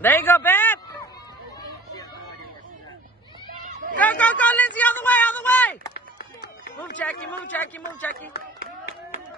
There you go, Ben. Go, go, go, Lindsay, all the way, all the way. Move, Jackie, move, Jackie, move, Jackie.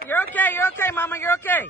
You're okay, you're okay, Mama, you're okay.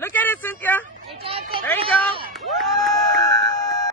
Look at it, Cynthia.